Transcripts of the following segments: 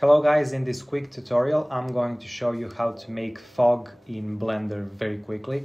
Hello guys, in this quick tutorial I'm going to show you how to make fog in Blender very quickly.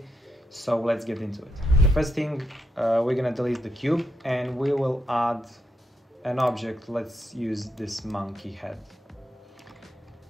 So let's get into it. The first thing, uh, we're gonna delete the cube and we will add an object. Let's use this monkey head.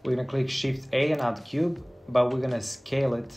We're gonna click Shift A and add cube, but we're gonna scale it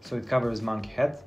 so it covers monkey head.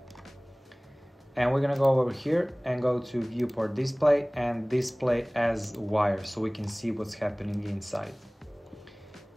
And we're gonna go over here and go to viewport display and display as wire so we can see what's happening inside.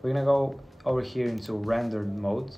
We're gonna go over here into rendered mode.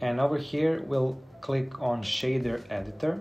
And over here, we'll click on shader editor,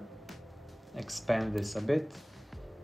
expand this a bit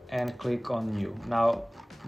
and click on new. Now,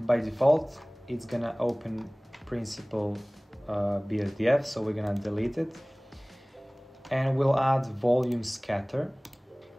by default, it's gonna open principled uh, BSDF, so we're gonna delete it. And we'll add volume scatter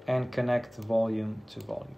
and connect volume to volume.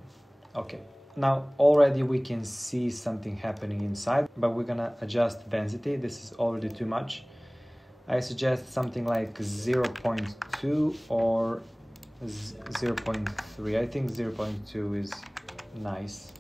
Okay, now already we can see something happening inside, but we're gonna adjust density. This is already too much. I suggest something like 0.2 or 0.3. I think 0.2 is nice.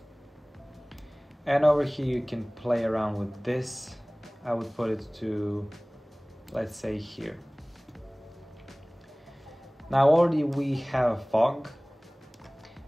And over here you can play around with this. I would put it to, let's say here. Now already we have fog,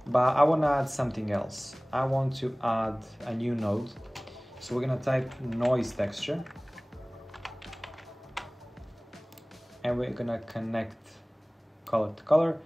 but I want to add something else. I want to add a new node. So we're going to type noise texture. And we're going to connect color to color.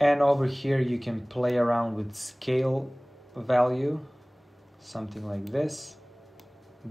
And over here you can play around with scale value, something like this.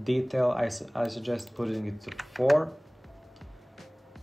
Detail, I, su I suggest putting it to 4.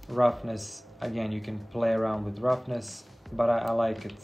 Roughness, again, you can play around with roughness, but I, I like it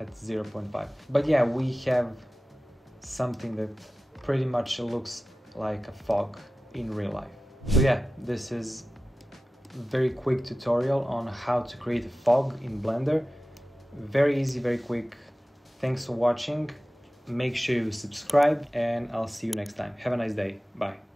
at 0.5. But yeah, we have something that pretty much looks like a fog in real life. So yeah, this is very quick tutorial on how to create a fog in Blender. Very easy, very quick. Thanks for watching. Make sure you subscribe and I'll see you next time. Have a nice day. Bye.